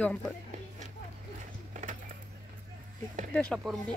Eu am păr. Deci De așa porumbie.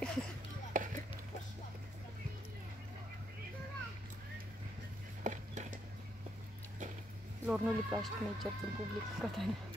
Lor nu le place când îi cert în public, Catania.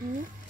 Mm-hmm.